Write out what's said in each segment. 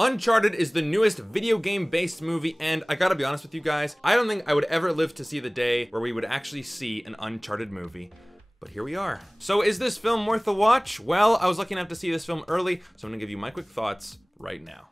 Uncharted is the newest video game based movie and I gotta be honest with you guys, I don't think I would ever live to see the day where we would actually see an Uncharted movie. But here we are. So is this film worth a watch? Well, I was lucky enough to see this film early, so I'm gonna give you my quick thoughts right now.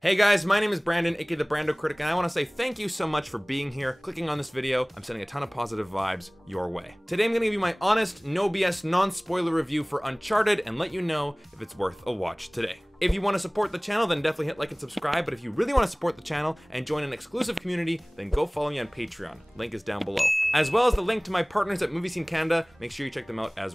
Hey guys, my name is Brandon, aka the Brando Critic, and I want to say thank you so much for being here, clicking on this video. I'm sending a ton of positive vibes your way. Today I'm going to give you my honest, no BS, non-spoiler review for Uncharted and let you know if it's worth a watch today. If you want to support the channel, then definitely hit like and subscribe, but if you really want to support the channel and join an exclusive community, then go follow me on Patreon. Link is down below. As well as the link to my partners at Movie Scene Canada, make sure you check them out as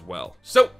well. So,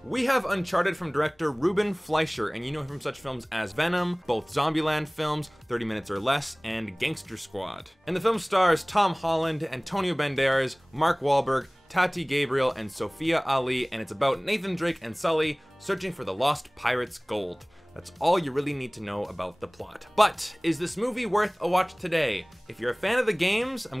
we have Uncharted from director Ruben Fleischer, and you know him from such films as Venom, both Zombieland films, 30 Minutes or Less, and Gangster Squad. And the film stars Tom Holland, Antonio Banderas, Mark Wahlberg, Tati Gabrielle, and Sophia Ali, and it's about Nathan Drake and Sully searching for the lost pirate's gold. That's all you really need to know about the plot. But is this movie worth a watch today? If you're a fan of the games, I'm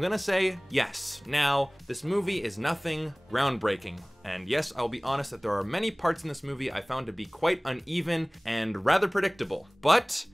gonna say yes. Now, this movie is nothing groundbreaking. And yes, I'll be honest that there are many parts in this movie I found to be quite uneven and rather predictable. But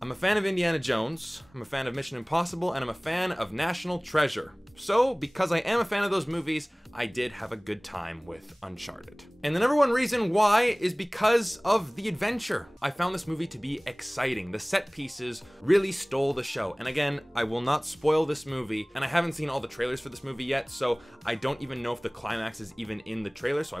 I'm a fan of Indiana Jones, I'm a fan of Mission Impossible, and I'm a fan of National Treasure. So, because I am a fan of those movies, I did have a good time with Uncharted. And the number one reason why is because of the adventure. I found this movie to be exciting. The set pieces really stole the show. And again, I will not spoil this movie, and I haven't seen all the trailers for this movie yet, so I don't even know if the climax is even in the trailer, so I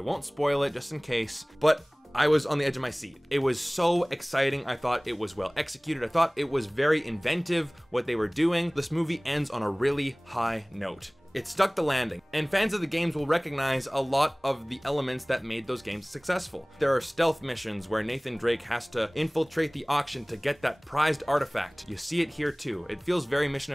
won't spoil it just in case. But I was on the edge of my seat. It was so exciting. I thought it was well executed. I thought it was very inventive what they were doing. This movie ends on a really high note. It stuck the landing, and fans of the games will recognize a lot of the elements that made those games successful. There are stealth missions where Nathan Drake has to infiltrate the auction to get that prized artifact. You see it here too. It feels very Mission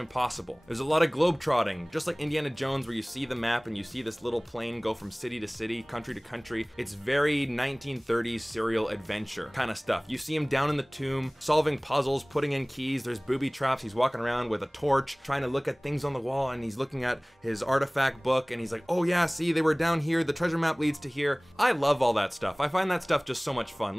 Impossible. There's a lot of globetrotting, just like Indiana Jones where you see the map and you see this little plane go from city to city, country to country. It's very 1930s serial adventure kind of stuff. You see him down in the tomb, solving puzzles, putting in keys, there's booby traps, he's walking around with a torch, trying to look at things on the wall, and he's looking at his artifact book and he's like, oh yeah, see, they were down here. The treasure map leads to here. I love all that stuff. I find that stuff just so much fun.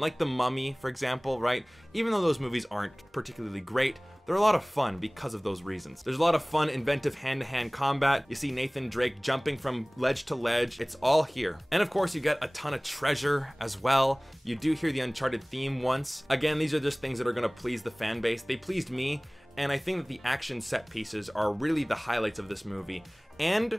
Like The Mummy, for example, right? Even though those movies aren't particularly great, they're a lot of fun because of those reasons. There's a lot of fun, inventive hand-to-hand -hand combat. You see Nathan Drake jumping from ledge to ledge. It's all here. And of course, you get a ton of treasure as well. You do hear the Uncharted theme once. Again, these are just things that are gonna please the fan base. They pleased me, and I think that the action set pieces are really the highlights of this movie. And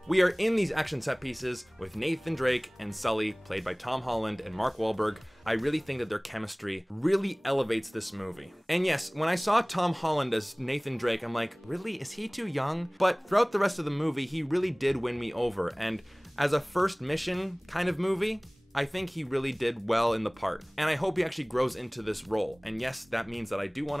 we are in these action set pieces with Nathan Drake and Sully, played by Tom Holland and Mark Wahlberg. I really think that their chemistry really elevates this movie. And yes, when I saw Tom Holland as Nathan Drake, I'm like, really? Is he too young? But throughout the rest of the movie, he really did win me over. And as a first mission kind of movie, I think he really did well in the part, and I hope he actually grows into this role. And yes, that means that I do want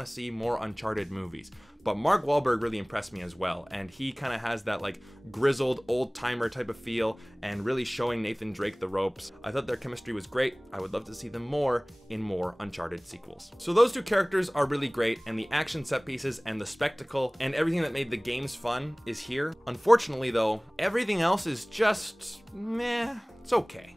to see more Uncharted movies. But Mark Wahlberg really impressed me as well, and he kind of has that like grizzled old timer type of feel and really showing Nathan Drake the ropes. I thought their chemistry was great. I would love to see them more in more Uncharted sequels. So those two characters are really great, and the action set pieces and the spectacle and everything that made the games fun is here. Unfortunately though, everything else is just meh. It's okay.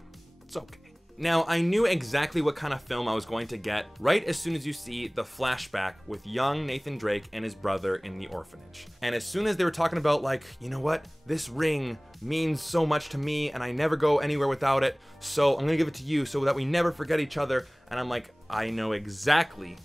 It's okay. Now, I knew exactly what kind of film I was going to get right as soon as you see the flashback with young Nathan Drake and his brother in the orphanage. And as soon as they were talking about like, you know what, this ring means so much to me and I never go anywhere without it, so I'm gonna give it to you so that we never forget each other. And I'm like, I know exactly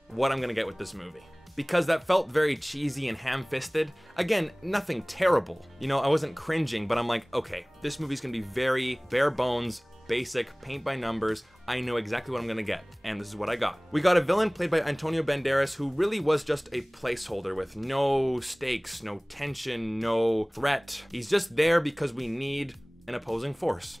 what I'm gonna get with this movie because that felt very cheesy and ham-fisted. Again, nothing terrible. You know, I wasn't cringing, but I'm like, okay, this movie's gonna be very bare bones, basic, paint by numbers. I know exactly what I'm gonna get, and this is what I got. We got a villain played by Antonio Banderas who really was just a placeholder with no stakes, no tension, no threat. He's just there because we need an opposing force.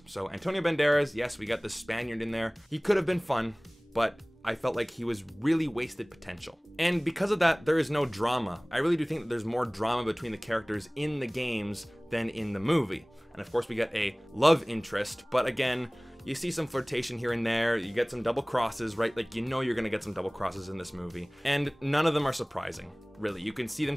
So Antonio Banderas, yes, we got the Spaniard in there. He could have been fun, but I felt like he was really wasted potential. And because of that, there is no drama. I really do think that there's more drama between the characters in the games than in the movie. And of course we get a love interest, but again, you see some flirtation here and there, you get some double crosses, right? Like, you know you're gonna get some double crosses in this movie. And none of them are surprising really. You can see them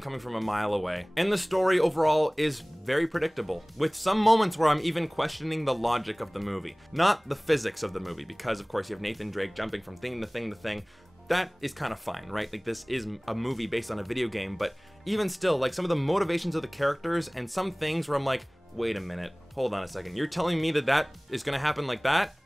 coming from a mile away. And the story overall is very predictable, with some moments where I'm even questioning the logic of the movie. Not the physics of the movie, because of course you have Nathan Drake jumping from thing to thing to thing. That is kind of fine, right? Like this is a movie based on a video game, but even still, like some of the motivations of the characters and some things where I'm like, wait a minute, hold on a second. You're telling me that that is gonna happen like that?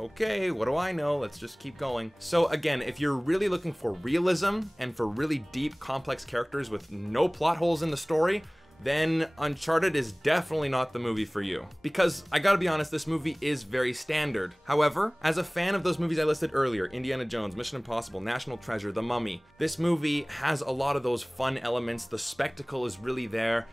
okay, what do I know? Let's just keep going. So again, if you're really looking for realism and for really deep, complex characters with no plot holes in the story, then Uncharted is definitely not the movie for you. Because I gotta be honest, this movie is very standard. However, as a fan of those movies I listed earlier, Indiana Jones, Mission Impossible, National Treasure, The Mummy, this movie has a lot of those fun elements, the spectacle is really there,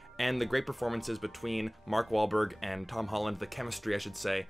and the great performances between Mark Wahlberg and Tom Holland, the chemistry I should say,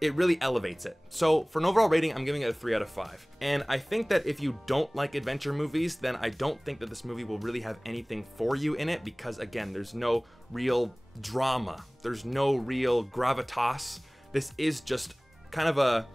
it really elevates it. So for an overall rating, I'm giving it a 3 out of 5. And I think that if you don't like adventure movies, then I don't think that this movie will really have anything for you in it because again, there's no real drama. There's no real gravitas. This is just kind of a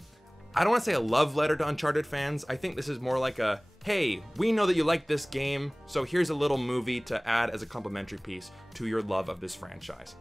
I don't want to say a love letter to Uncharted fans. I think this is more like a hey, we know that you like this game, so here's a little movie to add as a complimentary piece to your love of this franchise.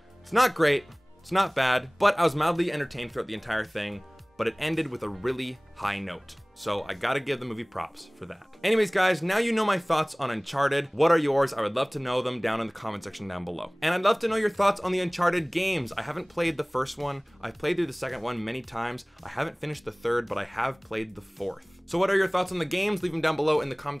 It's not great, it's not bad, but I was mildly entertained throughout the entire thing, but it ended with a really high note. So I gotta give the movie props for that. Anyways, guys, now you know my thoughts on Uncharted. What are yours? I would love to know them down in the comment section down below. And I'd love to know your thoughts on the Uncharted games. I haven't played the first one. I've played through the second one many times. I haven't finished the third, but I have played the fourth. So what are your thoughts on the games? Leave them down below in the comment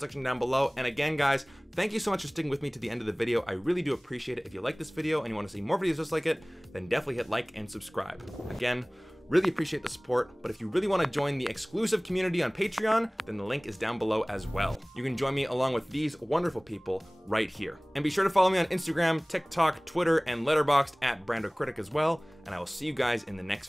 section down below. And again, guys, thank you so much for sticking with me to the end of the video. I really do appreciate it. If you like this video and you want to see more videos just like it, then definitely hit like and subscribe. Again, really appreciate the support, but if you really want to join the exclusive community on Patreon, then the link is down below as well. You can join me along with these wonderful people right here. And be sure to follow me on Instagram, TikTok, Twitter, and Letterboxd at BrandoCritic as well, and I will see you guys in the next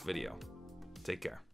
video. Take care.